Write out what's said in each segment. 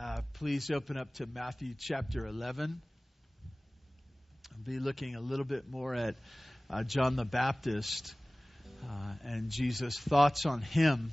Uh, please open up to Matthew chapter 11. I'll be looking a little bit more at uh, John the Baptist uh, and Jesus' thoughts on him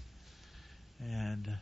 and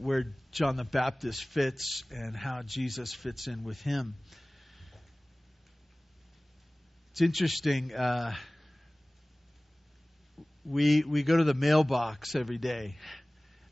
where John the Baptist fits and how Jesus fits in with him. It's interesting. Uh, we we go to the mailbox every day.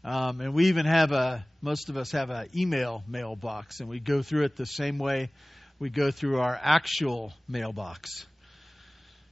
Um, and we even have a, most of us have an email mailbox, and we go through it the same way we go through our actual mailbox.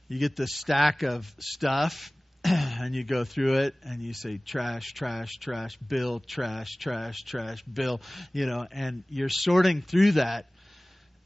You get the stack of stuff, and you go through it, and you say trash, trash, trash, bill, trash, trash, trash, bill, you know, and you're sorting through that.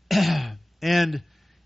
and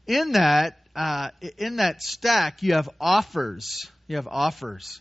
in that, uh, in that stack, you have offers. You have offers.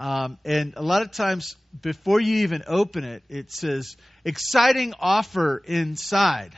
Um, and a lot of times, before you even open it, it says exciting offer inside.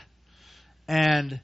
And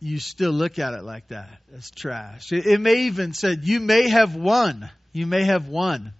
you still look at it like that. That's trash. It, it may even said, you may have won. You may have won.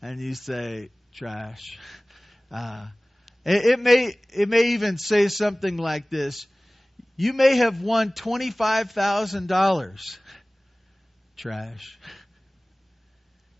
And you say, trash. Uh, it, it, may, it may even say something like this. You may have won $25,000. Trash.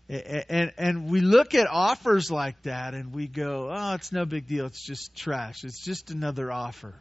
And, and we look at offers like that and we go, oh, it's no big deal. It's just trash. It's just another offer.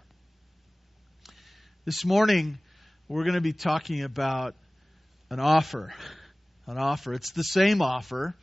This morning, we're going to be talking about an offer. An offer. It's the same offer.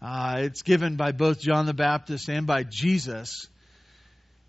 Uh, it's given by both John the Baptist and by Jesus.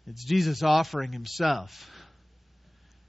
It's Jesus offering himself.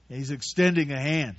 He's extending a hand.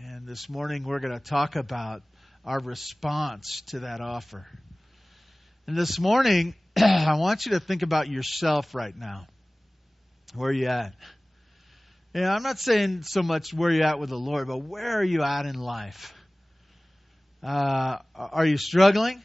And this morning, we're going to talk about our response to that offer. And this morning, I want you to think about yourself right now. Where are you at? Yeah, I'm not saying so much where you're at with the Lord, but where are you at in life? Uh, are you struggling?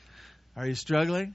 Are you struggling?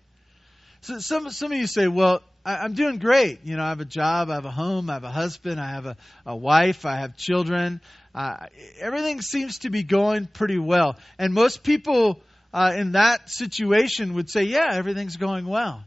So some some of you say, "Well, I, am doing great. You know, I have a job, I have a home, I have a husband, I have a, a wife, I have children. Uh, everything seems to be going pretty well. And most people uh, in that situation would say, yeah, everything's going well.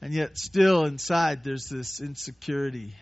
And yet, still inside, there's this insecurity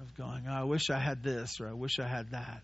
of going, oh, I wish I had this or I wish I had that.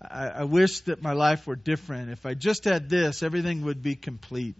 I, I wish that my life were different. If I just had this, everything would be complete.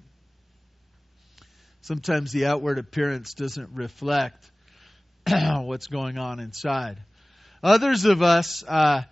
Sometimes the outward appearance doesn't reflect what's going on inside. Others of us, uh,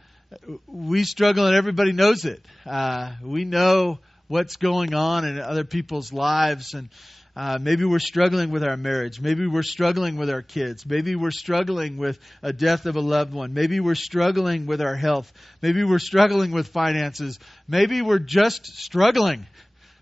we struggle and everybody knows it. Uh, we know what's going on in other people's lives and uh, maybe we're struggling with our marriage. Maybe we're struggling with our kids. Maybe we're struggling with a death of a loved one. Maybe we're struggling with our health. Maybe we're struggling with finances. Maybe we're just struggling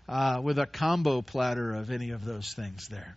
uh, with a combo platter of any of those things there.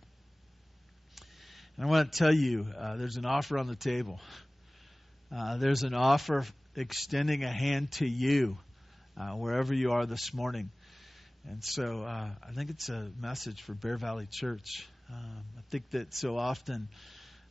And I want to tell you uh, there's an offer on the table. Uh, there's an offer extending a hand to you uh, wherever you are this morning. And so uh, I think it's a message for Bear Valley Church. Um, I think that so often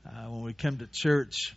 uh, when we come to church,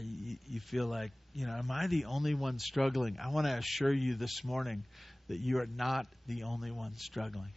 you, you, feel like, you know, am I the only one struggling? I want to assure you this morning that you are not the only one struggling.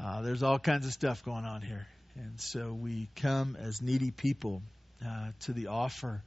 Uh, there's all kinds of stuff going on here. And so we come as needy people uh, to the offer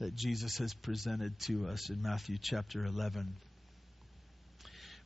that Jesus has presented to us in Matthew chapter 11.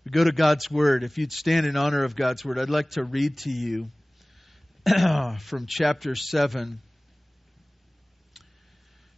We go to God's Word. If you'd stand in honor of God's Word, I'd like to read to you from chapter 7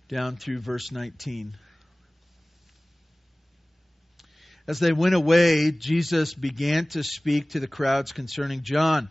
down through verse 19. As they went away, Jesus began to speak to the crowds concerning John.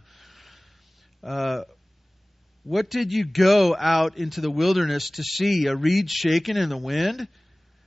Uh, what did you go out into the wilderness to see? A reed shaken in the wind?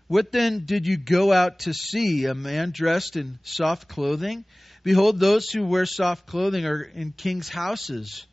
What then did you go out to see? A man dressed in soft clothing? Behold, those who wear soft clothing are in king's houses.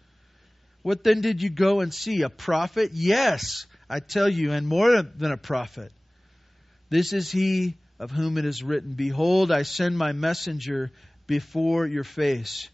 What then did you go and see? A prophet? Yes, I tell you, and more than a prophet. This is he of whom it is written, Behold, I send my messenger before your face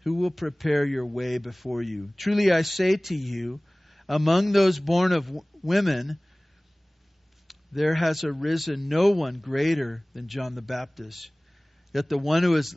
who will prepare your way before you. Truly I say to you, among those born of women, there has arisen no one greater than John the Baptist. Yet the one who is,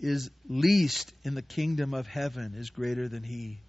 is least in the kingdom of heaven is greater than he.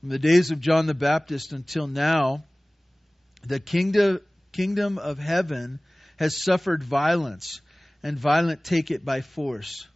From the days of John the Baptist until now, the kingdom, kingdom of heaven has suffered violence, and violent take it by force.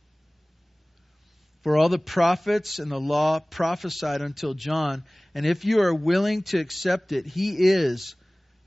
For all the prophets and the law prophesied until John, and if you are willing to accept it, he is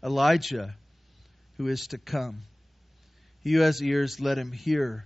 Elijah who is to come. He who has ears, let him hear.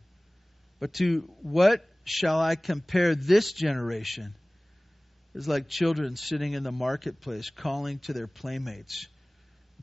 But to what shall I compare this generation? It's like children sitting in the marketplace calling to their playmates.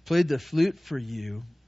Played the flute for you,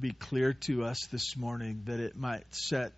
be clear to us this morning that it might set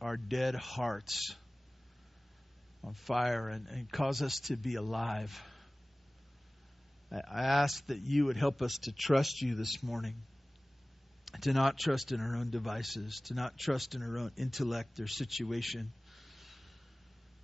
our dead hearts on fire and, and cause us to be alive. I ask that you would help us to trust you this morning, to not trust in our own devices, to not trust in our own intellect or situation,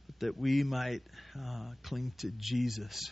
but that we might uh, cling to Jesus.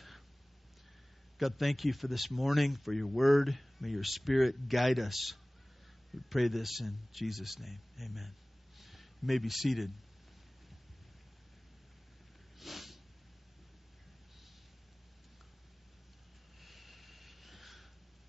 God, thank you for this morning, for your word. May your spirit guide us. We pray this in Jesus' name. Amen. You may be seated.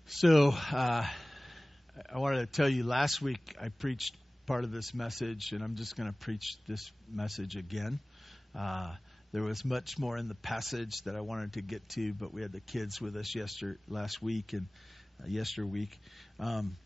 So, uh, I wanted to tell you last week I preached part of this message, and I'm just going to preach this message again. Uh, there was much more in the passage that I wanted to get to, but we had the kids with us yesterday, last week and uh, yester week, um,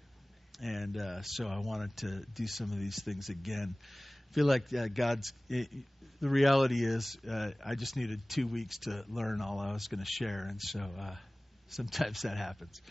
and uh, so I wanted to do some of these things again. I feel like uh, God's. It, the reality is, uh, I just needed two weeks to learn all I was going to share, and so uh, sometimes that happens.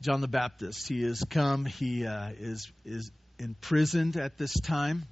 John the Baptist. He has come. He uh, is is imprisoned at this time,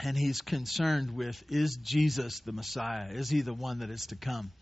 and he's concerned with: Is Jesus the Messiah? Is he the one that is to come?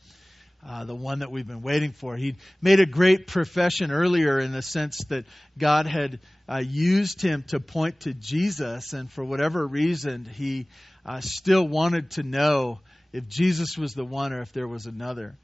Uh, the one that we've been waiting for. He made a great profession earlier in the sense that God had uh, used him to point to Jesus, and for whatever reason, he uh, still wanted to know if Jesus was the one or if there was another.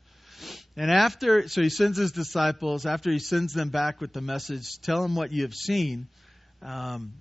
And after, so he sends his disciples, after he sends them back with the message, tell them what you have seen. Um,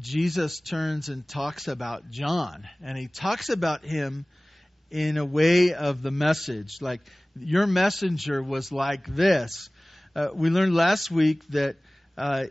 Jesus turns and talks about John, and he talks about him in a way of the message. Like, your messenger was like this. Uh, we learned last week that uh,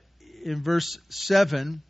in verse 7,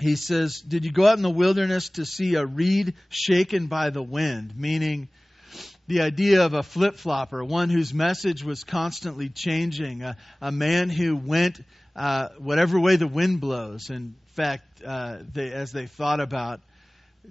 he says, Did you go out in the wilderness to see a reed shaken by the wind? Meaning, the idea of a flip flopper, one whose message was constantly changing, a, a man who went uh, whatever way the wind blows. In fact, uh, they, as they thought about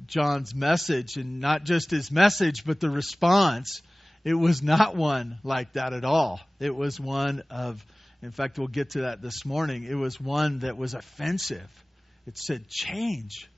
John's message, and not just his message, but the response, it was not one like that at all. It was one of, in fact, we'll get to that this morning, it was one that was offensive. It said, change.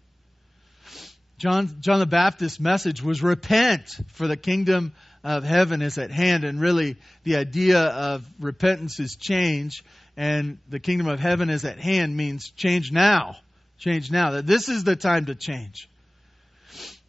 John, John the Baptist's message was repent, for the kingdom of heaven is at hand. And really, the idea of repentance is change, and the kingdom of heaven is at hand means change now. Change now. That this is the time to change.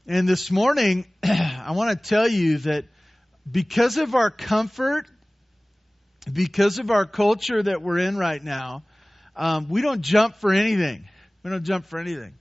And this morning, I want to tell you that because of our comfort, because of our culture that we're in right now, um, we don't jump for anything. We don't jump for anything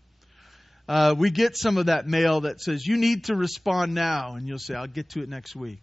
uh, we get some of that mail that says, You need to respond now. And you'll say, I'll get to it next week.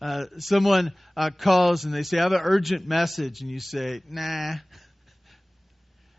Uh, someone uh, calls and they say, I have an urgent message. And you say, Nah.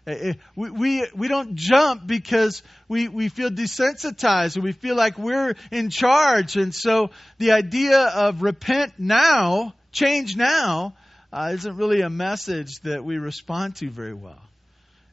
Eh, eh, we, we, we don't jump because we, we feel desensitized and we feel like we're in charge. And so the idea of repent now, change now, uh, isn't really a message that we respond to very well.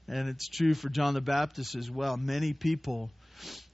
And it's true for John the Baptist as well. Many people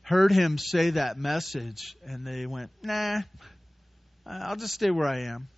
heard him say that message and they went, nah, I'll just stay where I am.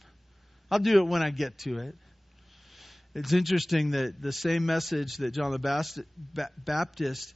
I'll do it when I get to it. It's interesting that the same message that John the Baptist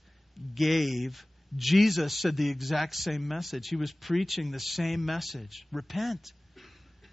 gave Jesus said the exact same message. He was preaching the same message repent.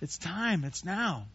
It's time, it's now.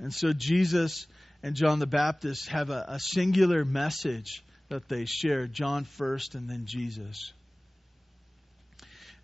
And so Jesus and John the Baptist have a, a singular message that they share John first and then Jesus.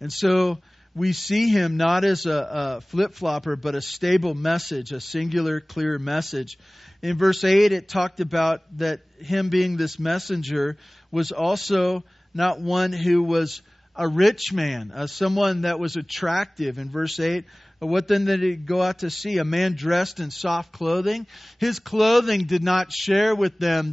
And so we see him not as a, a flip flopper, but a stable message, a singular, clear message. In verse 8, it talked about that him being this messenger was also not one who was a rich man, uh, someone that was attractive. In verse 8, what then did he go out to see? A man dressed in soft clothing? His clothing did not share with them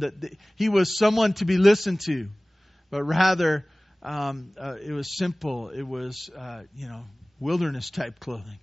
that he was someone to be listened to, but rather um, uh, it was simple. It was, uh, you know, wilderness type clothing.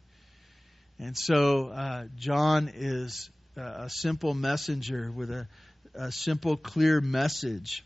And so uh, John is a simple messenger with a, a simple, clear message.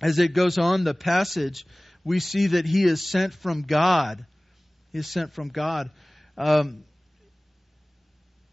As it goes on, the passage, we see that he is sent from God. He is sent from God. Um,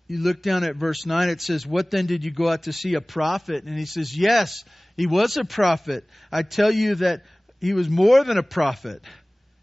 you look down at verse 9, it says, What then did you go out to see? A prophet? And he says, Yes, he was a prophet. I tell you that he was more than a prophet.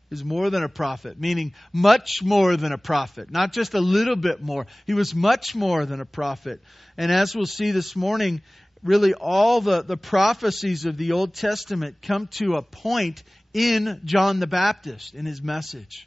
He was more than a prophet, meaning much more than a prophet, not just a little bit more. He was much more than a prophet. And as we'll see this morning, really all the, the prophecies of the Old Testament come to a point in John the Baptist, in his message.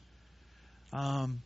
Um,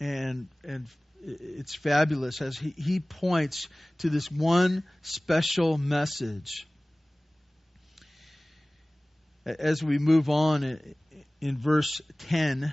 and, and it's fabulous as he, he points to this one special message as we move on uh, in verse 10,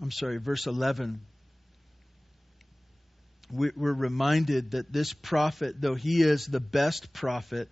I'm sorry, verse 11, we're reminded that this prophet, though he is the best prophet,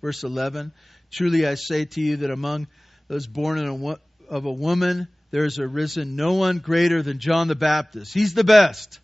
verse 11, truly I say to you that among those born a, of a woman, there has arisen no one greater than John the Baptist. He's the best.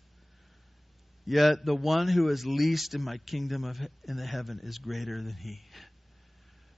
Yet the one who is least in my kingdom of in the heaven is greater than he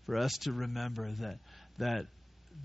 for us to remember that that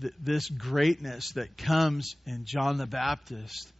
th- this greatness that comes in John the Baptist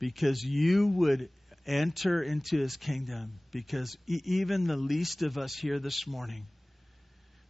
because you would enter into his kingdom because e- even the least of us here this morning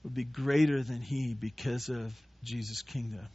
would be greater than he because of Jesus' kingdom.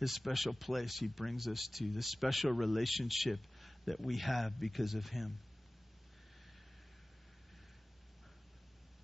His special place he brings us to, the special relationship that we have because of him.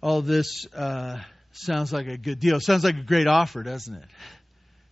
All this uh, sounds like a good deal. Sounds like a great offer, doesn't it?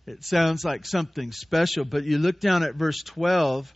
It sounds like something special. But you look down at verse 12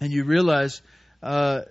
and you realize uh,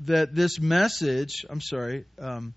that this message, I'm sorry, um,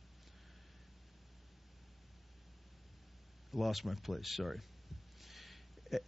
lost my place, sorry.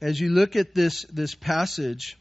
As you look at this, this passage,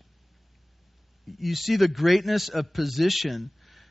you see the greatness of position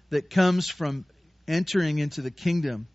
that comes from entering into the kingdom.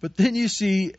But then you see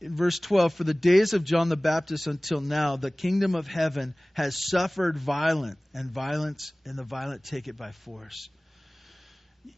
in verse 12 for the days of John the Baptist until now, the kingdom of heaven has suffered violence, and violence, and the violent take it by force.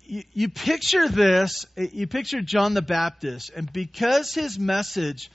You, you picture this, you picture John the Baptist, and because his message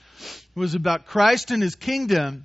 was about Christ and his kingdom,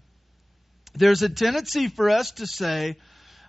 there's a tendency for us to say,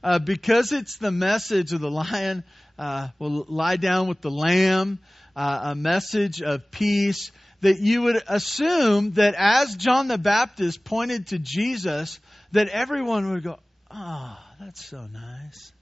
uh, because it's the message of the lion uh, will lie down with the lamb, uh, a message of peace, that you would assume that as John the Baptist pointed to Jesus, that everyone would go, Oh, that's so nice.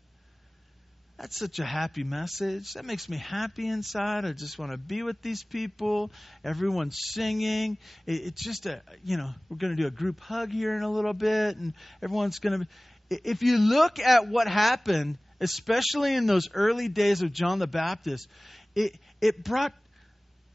That's such a happy message. That makes me happy inside. I just want to be with these people. Everyone's singing. It, it's just a, you know, we're going to do a group hug here in a little bit, and everyone's going to. If you look at what happened, especially in those early days of John the Baptist, it, it brought,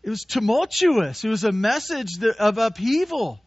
it was tumultuous. It was a message of upheaval.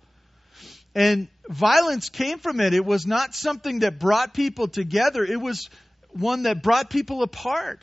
And violence came from it. It was not something that brought people together, it was one that brought people apart.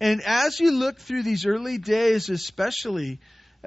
And as you look through these early days, especially,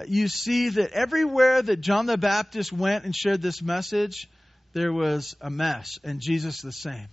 you see that everywhere that John the Baptist went and shared this message, there was a mess, and Jesus the same.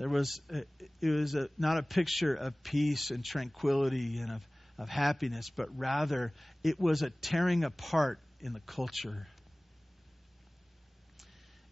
There was uh, it was a, not a picture of peace and tranquility and of, of happiness, but rather it was a tearing apart in the culture.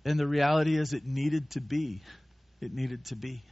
And the reality is, it needed to be. It needed to be.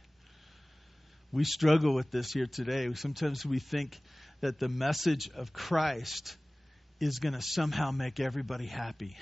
We struggle with this here today. Sometimes we think that the message of Christ is going to somehow make everybody happy.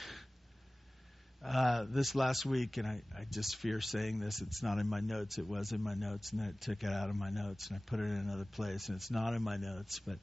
Uh, this last week, and I, I just fear saying this, it's not in my notes. It was in my notes, and then I took it out of my notes and I put it in another place, and it's not in my notes. But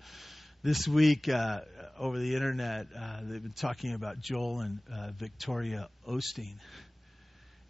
this week, uh, over the internet, uh, they've been talking about Joel and uh, Victoria Osteen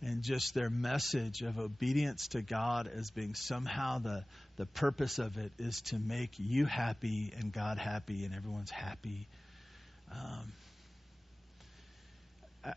and just their message of obedience to God as being somehow the, the purpose of it is to make you happy and God happy and everyone's happy. Um,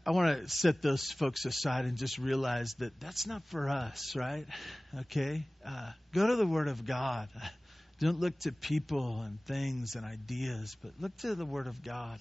I, want to set those folks aside and just realize that that's not for us, right? Okay? Uh, go to the Word of God. Don't look to people and things and ideas, but look to the Word of God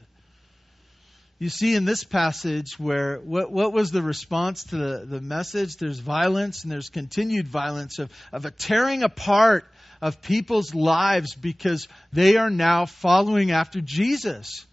you see in this passage where what, what was the response to the, the message? There's violence and there's continued violence of, of a tearing apart of people's lives because they are now following after Jesus.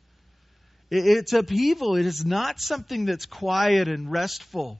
It, it's upheaval. It is not something that's quiet and restful,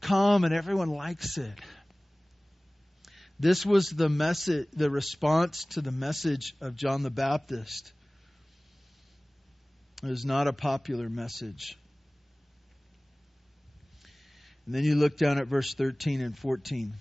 calm, and everyone likes it. This was the message, the response to the message of John the Baptist. It was not a popular message. And then you look down at verse 13 and 14.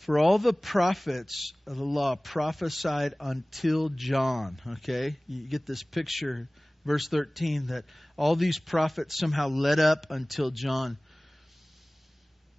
For all the prophets of the law prophesied until John. Okay? You get this picture, verse 13, that all these prophets somehow led up until John.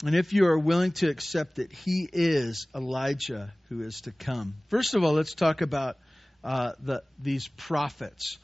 And if you are willing to accept it, he is Elijah who is to come. First of all, let's talk about uh, the, these prophets.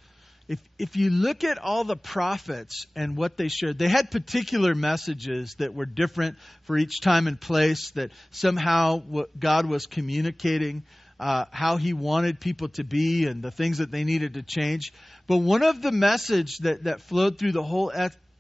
If, if you look at all the prophets and what they shared, they had particular messages that were different for each time and place, that somehow God was communicating uh, how he wanted people to be and the things that they needed to change. But one of the message that, that flowed through the whole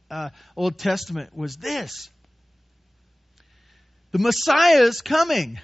uh, Old Testament was this the Messiah is coming.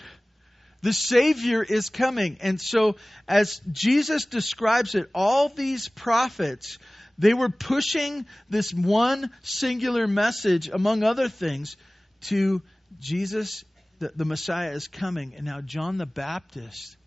The Savior is coming. And so, as Jesus describes it, all these prophets, they were pushing this one singular message, among other things, to Jesus, the, the Messiah is coming. And now, John the Baptist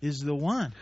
is the one.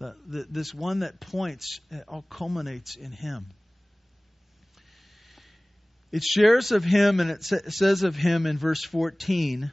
The, the, this one that points, it all culminates in him. It shares of him, and it says of him in verse 14.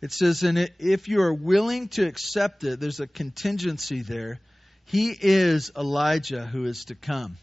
It says, and if you are willing to accept it, there's a contingency there. He is Elijah who is to come.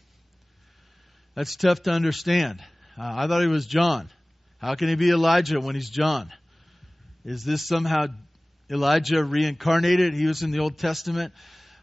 That's tough to understand. Uh, I thought he was John. How can he be Elijah when he's John? Is this somehow Elijah reincarnated? He was in the Old Testament.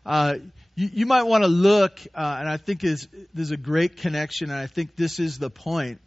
Uh, you, you might want to look, uh, and I think there's a great connection, and I think this is the point.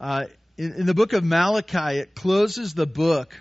Uh, in, in the book of Malachi, it closes the book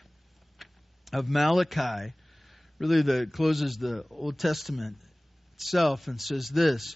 of Malachi, really the closes the Old Testament itself, and says this.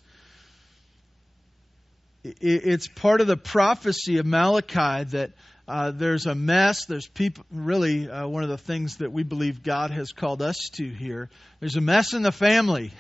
It's part of the prophecy of Malachi that uh, there's a mess. There's people, really, uh, one of the things that we believe God has called us to here. There's a mess in the family.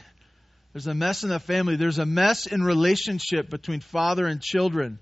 There's a mess in the family. There's a mess in relationship between father and children.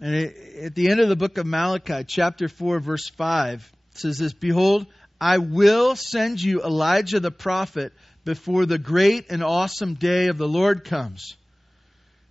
And at the end of the book of Malachi, chapter 4, verse 5, says this Behold, I will send you Elijah the prophet before the great and awesome day of the Lord comes.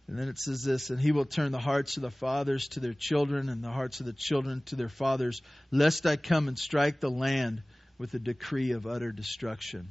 And then it says this, and he will turn the hearts of the fathers to their children, and the hearts of the children to their fathers, lest I come and strike the land with a decree of utter destruction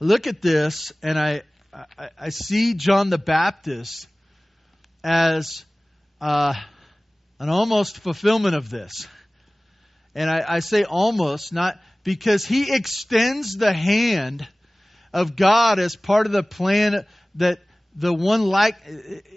look at this and I, I, I see John the Baptist as uh, an almost fulfillment of this. And I, I say almost, not because he extends the hand of God as part of the plan that the one like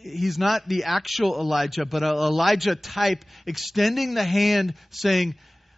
he's not the actual Elijah, but an Elijah type, extending the hand, saying,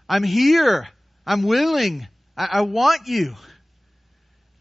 I'm here, I'm willing, I, I want you.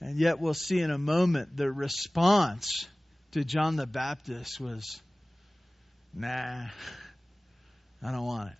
And yet, we'll see in a moment the response to John the Baptist was, nah, I don't want it.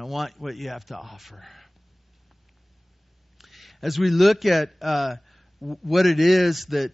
I want what you have to offer. As we look at uh, what it is that,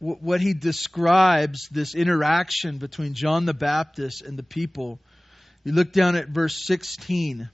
what he describes, this interaction between John the Baptist and the people, You look down at verse 16,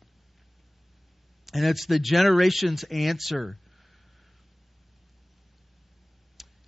and it's the generation's answer.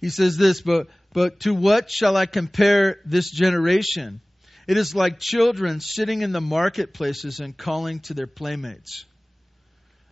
He says this, but, but to what shall I compare this generation? It is like children sitting in the marketplaces and calling to their playmates.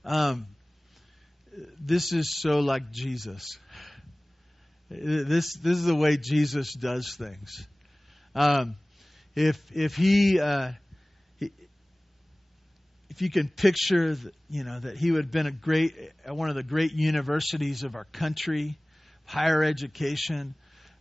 Um, this is so like Jesus. This this is the way Jesus does things. Um, if if he, uh, if you can picture, you know that he would have been a great at one of the great universities of our country, higher education,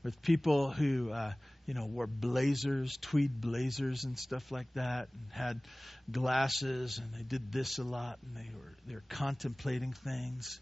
with people who uh, you know wore blazers, tweed blazers and stuff like that, and had glasses, and they did this a lot, and they were they're contemplating things.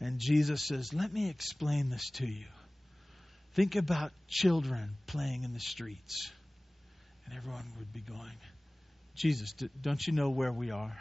And Jesus says, "Let me explain this to you." Think about children playing in the streets. And everyone would be going, Jesus, don't you know where we are?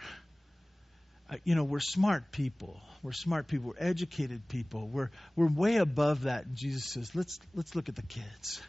You know, we're smart people. We're smart people. We're educated people. We're, we're way above that. And Jesus says, let's, let's look at the kids.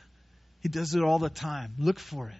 He does it all the time. Look for it.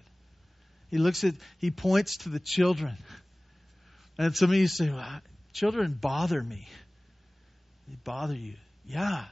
He looks at, he points to the children. And some of you say, well, children bother me. They bother you. Yeah,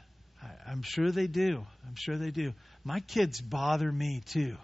I, I'm sure they do. I'm sure they do. My kids bother me too.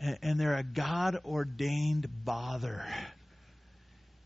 And, and they're a God ordained bother.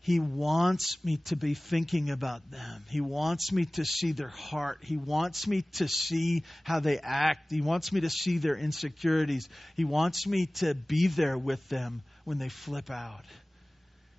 He wants me to be thinking about them. He wants me to see their heart. He wants me to see how they act. He wants me to see their insecurities. He wants me to be there with them when they flip out.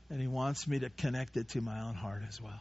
And He wants me to connect it to my own heart as well.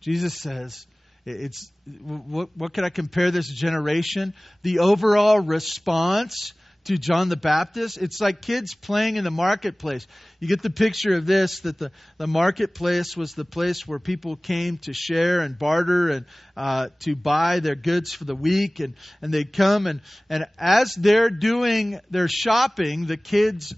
Jesus says, it's what, what can I compare this generation? The overall response to John the Baptist, it's like kids playing in the marketplace. You get the picture of this that the, the marketplace was the place where people came to share and barter and uh, to buy their goods for the week. And, and they come, and, and as they're doing their shopping, the kids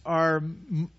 are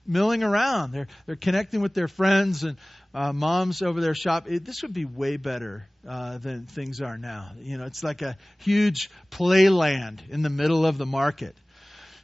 milling around. They're, they're connecting with their friends and uh, moms over their shop. It, this would be way better uh, than things are now. You know, it's like a huge playland in the middle of the market.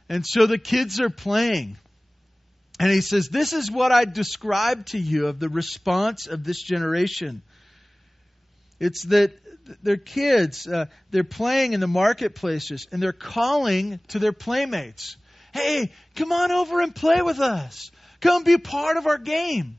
And so the kids are playing. And he says, This is what I described to you of the response of this generation. It's that they're kids, uh, they're playing in the marketplaces, and they're calling to their playmates Hey, come on over and play with us. Come be part of our game.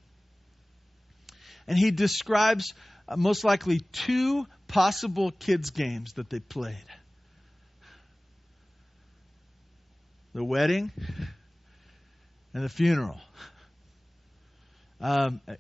And he describes uh, most likely two possible kids' games that they played the wedding and the funeral. Um, I,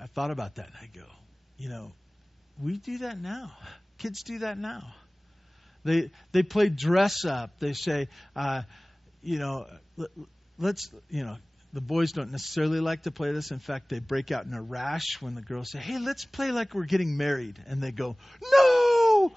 I thought about that and I go, you know, we do that now. Kids do that now. They they play dress up. They say, uh, you know, let, let's you know, the boys don't necessarily like to play this. In fact, they break out in a rash when the girls say, "Hey, let's play like we're getting married," and they go, "No."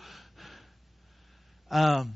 Um,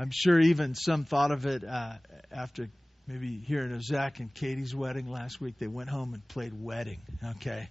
I'm sure even some thought of it uh, after maybe hearing of Zach and Katie's wedding last week. They went home and played wedding. Okay,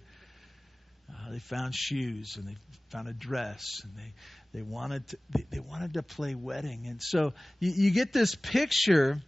uh, they found shoes and they found a dress and they they wanted to, they, they wanted to play wedding, and so you, you get this picture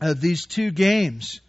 of these two games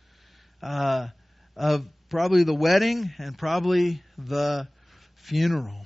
uh, of probably the wedding and probably the funeral.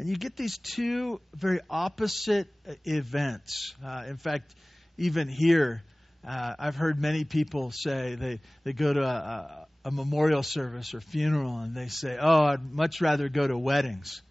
And you get these two very opposite events. Uh, in fact, even here, uh, I've heard many people say they, they go to a, a, a memorial service or funeral and they say, Oh, I'd much rather go to weddings.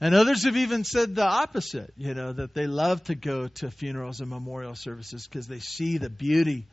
And others have even said the opposite, you know, that they love to go to funerals and memorial services because they see the beauty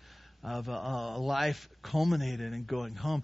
of a, a, life culminated in going home.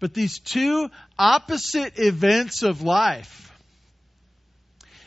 But these two opposite events of life.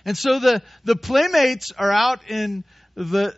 And so the, the playmates are out in the,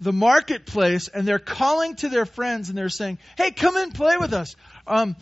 the marketplace and they're calling to their friends and they're saying, Hey, come and play with us. Um,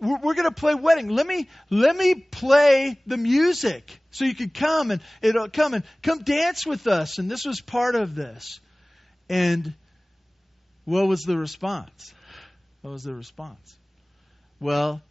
we're, we're going to play wedding. Let me, let me play the music so you could come and it'll come and come dance with us. And this was part of this. And what was the response? What was the response? Well,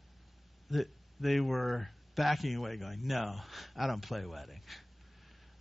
they were backing away, going, "No, I don't play wedding.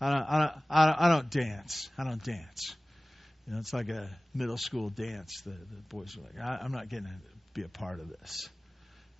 I don't, I don't, I don't, I don't dance. I don't dance." You know, it's like a middle school dance. The, the boys are like, I, I'm not going to be a part of this.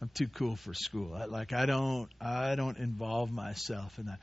I'm too cool for school. I, like I don't I don't involve myself in that.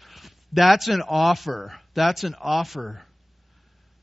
That's an offer. That's an offer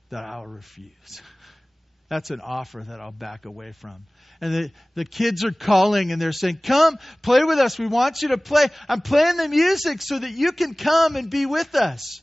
that I'll refuse. That's an offer that I'll back away from. And the, the kids are calling and they're saying, Come, play with us. We want you to play. I'm playing the music so that you can come and be with us.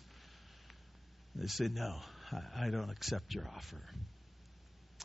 They say, No, I, I don't accept your offer.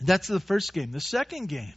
That's the first game. The second game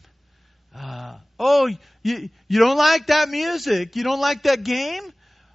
uh, oh, you, you don't like that music? You don't like that game?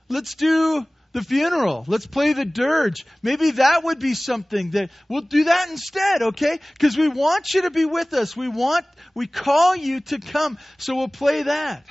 Let's do the funeral. Let's play the dirge. Maybe that would be something that we'll do that instead, okay? Because we want you to be with us. We want, we call you to come. So we'll play that.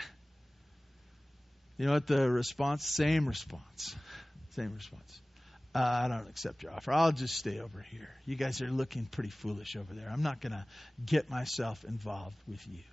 You know what the response? Same response. Same response. Uh, I don't accept your offer. I'll just stay over here. You guys are looking pretty foolish over there. I'm not going to get myself involved with you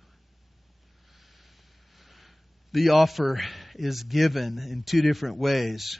the offer is given in two different ways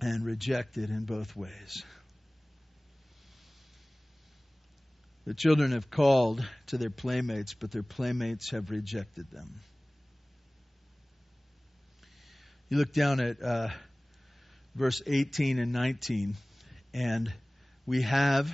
and rejected in both ways. The children have called to their playmates, but their playmates have rejected them. You look down at uh, verse 18 and 19, and we have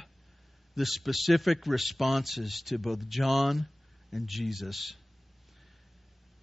the specific responses to both John and Jesus.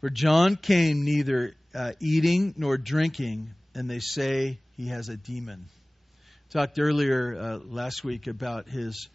For John came neither uh, eating nor drinking, and they say he has a demon. Talked earlier uh, last week about his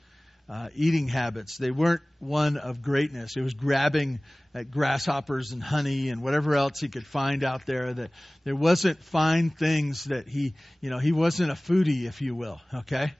uh, eating habits. They weren't one of greatness. It was grabbing at grasshoppers and honey and whatever else he could find out there. That there wasn't fine things that he, you know, he wasn't a foodie, if you will. Okay,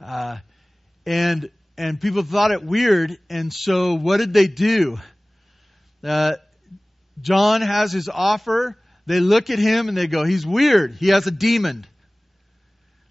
uh, and and people thought it weird. And so, what did they do? Uh, John has his offer. They look at him and they go, "He's weird. He has a demon."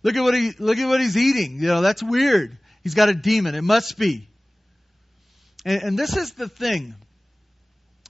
Look at what he look at what he's eating. You know, that's weird. He's got a demon. It must be. And, and this is the thing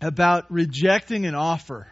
about rejecting an offer.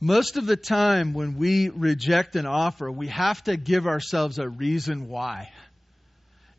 Most of the time, when we reject an offer, we have to give ourselves a reason why.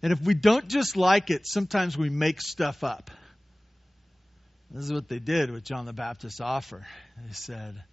And if we don't just like it, sometimes we make stuff up. This is what they did with John the Baptist's offer. They said,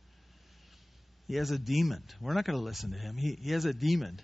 He has a demon. We're not going to listen to him. He, he has a demon.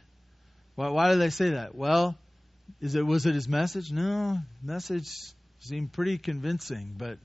Why, why did they say that? Well, is it was it his message? No, message seemed pretty convincing, but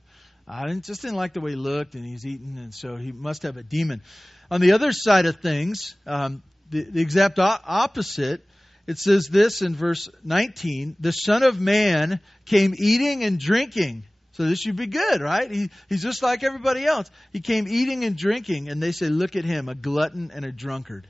I didn't, just didn't like the way he looked, and he's eating, and so he must have a demon. On the other side of things, um, the, the exact opposite, it says this in verse 19: "The Son of Man came eating and drinking." So this should be good, right? He, he's just like everybody else. He came eating and drinking, and they say, Look at him, a glutton and a drunkard,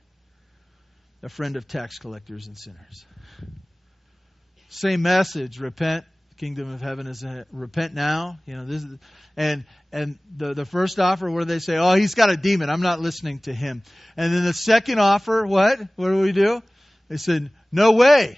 a friend of tax collectors and sinners. Same message repent. The kingdom of heaven is a, repent now. You know, this is, and and the, the first offer where they say, Oh, he's got a demon. I'm not listening to him. And then the second offer, what? What do we do? They said, No way.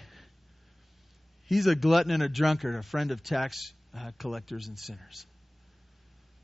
He's a glutton and a drunkard, a friend of tax uh, collectors and sinners.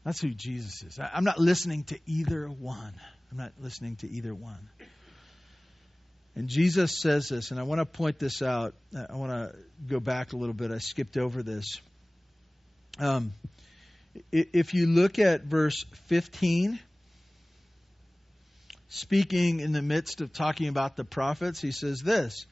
That's who Jesus is. I, I'm not listening to either one. I'm not listening to either one. And Jesus says this, and I want to point this out. I want to go back a little bit. I skipped over this. Um, if you look at verse 15, speaking in the midst of talking about the prophets, he says this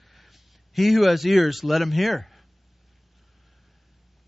He who has ears, let him hear.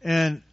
And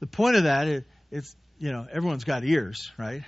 the point of that is it's you know everyone's got ears, right?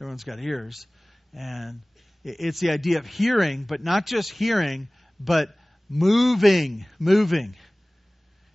Everyone's got ears, and it's the idea of hearing, but not just hearing, but moving, moving.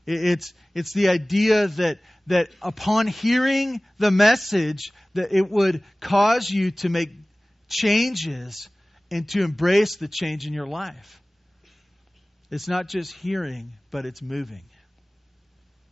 It's it's the idea that that upon hearing the message, that it would cause you to make changes and to embrace the change in your life. It's not just hearing, but it's moving.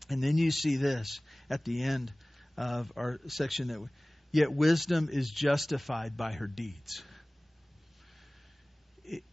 And then you see this at the end of our section that yet wisdom is justified by her deeds.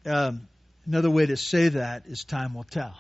Um, another way to say that is time will tell.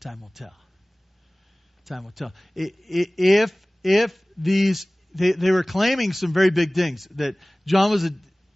Time will tell. Time will tell. If if these they, they were claiming some very big things that John was a,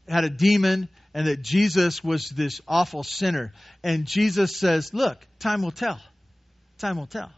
had a demon and that Jesus was this awful sinner. And Jesus says, Look, time will tell. Time will tell.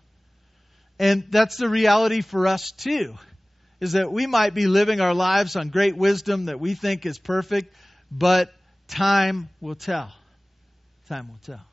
And that's the reality for us too, is that we might be living our lives on great wisdom that we think is perfect, but time will tell. Time will tell.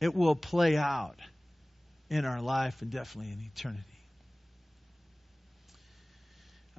It will play out in our life and definitely in eternity.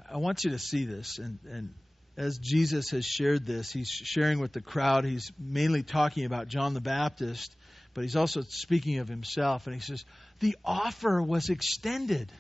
I want you to see this, and, and as Jesus has shared this, he's sharing with the crowd. He's mainly talking about John the Baptist, but he's also speaking of himself. And he says, The offer was extended,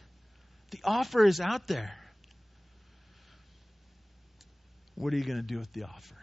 the offer is out there. What are you going to do with the offer?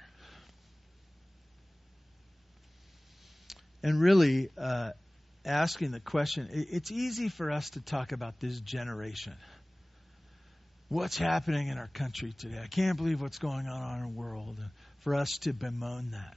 And really, uh, asking the question, it's easy for us to talk about this generation what's happening in our country today. I can't believe what's going on in our world. For us to bemoan that.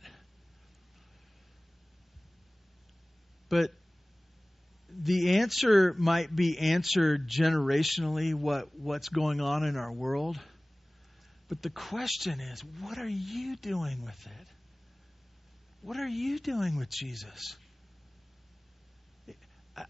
But the answer might be answered generationally what, what's going on in our world. But the question is, what are you doing with it? What are you doing with Jesus?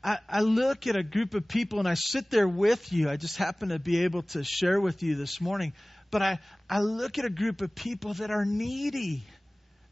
I, I look at a group of people and I sit there with you. I just happen to be able to share with you this morning. But I, I look at a group of people that are needy,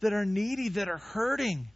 that are needy, that are hurting,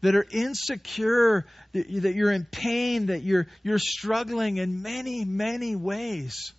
that are insecure, that, that you're in pain, that you're, you're struggling in many, many ways.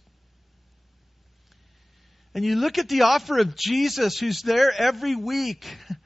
And you look at the offer of Jesus, who's there every week,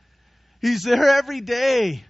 He's there every day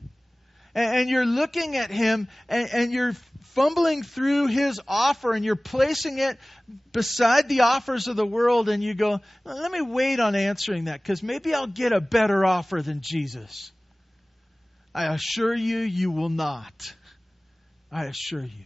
and, you're looking at him and, and you're fumbling through his offer and you're placing it beside the offers of the world and you go, let me wait on answering that because maybe I'll get a better offer than Jesus. I assure you, you will not. I assure you.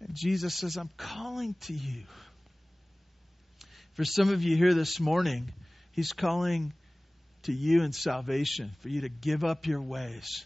And Jesus says, I'm calling to you. For some of you here this morning, He's calling to you in salvation, for you to give up your ways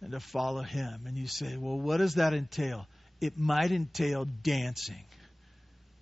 and to follow Him. And you say, well, what does that entail? It might entail dancing.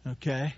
Okay?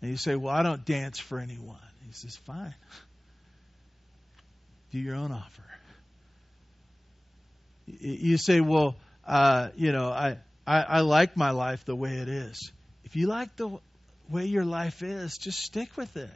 And you say, well, I don't dance for anyone. He says, fine. Do your own offer. You say, well, uh, you know, I, I, I like my life the way it is. If you like the way your life is, just stick with it.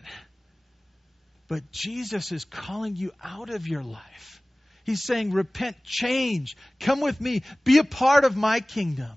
But Jesus is calling you out of your life. He's saying, Repent, change, come with me, be a part of my kingdom.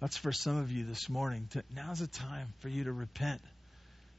That's for some of you this morning. Now's the time for you to repent,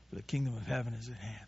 for the kingdom of heaven is at hand.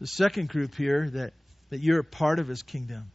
The second group here that, that you're a part of his kingdom,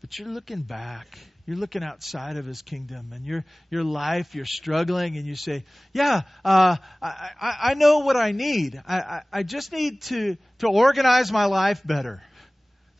but you're looking back you're looking outside of his kingdom and your your life you're struggling and you say yeah uh, I, I, I know what i need I, I, I just need to to organize my life better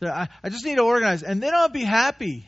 I, I just need to organize and then i'll be happy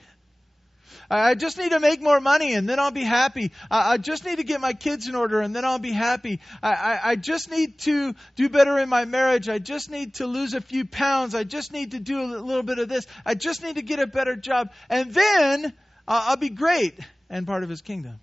I just need to make more money and then I'll be happy. I just need to get my kids in order and then I'll be happy. I, I, I just need to do better in my marriage. I just need to lose a few pounds. I just need to do a little bit of this. I just need to get a better job. And then I'll be great and part of his kingdom.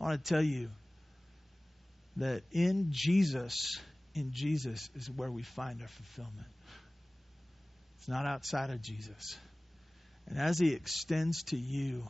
I want to tell you that in Jesus, in Jesus is where we find our fulfillment. It's not outside of Jesus. And as He extends to you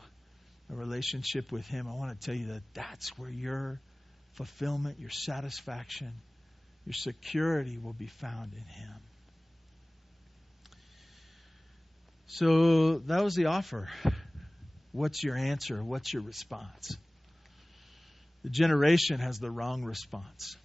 a relationship with Him, I want to tell you that that's where your fulfillment, your satisfaction, your security will be found in Him. So that was the offer. What's your answer? What's your response? The generation has the wrong response.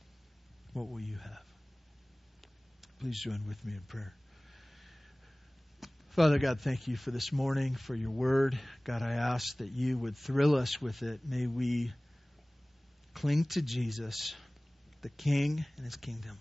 What will you have? Please join with me in prayer. Father God, thank you for this morning, for your word. God, I ask that you would thrill us with it. May we cling to Jesus, the King and his kingdom.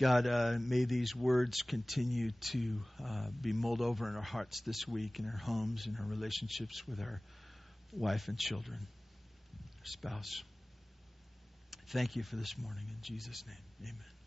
God, uh, may these words continue to uh, be mulled over in our hearts this week, in our homes, in our relationships with our wife and children, our spouse. Thank you for this morning. In Jesus' name, amen.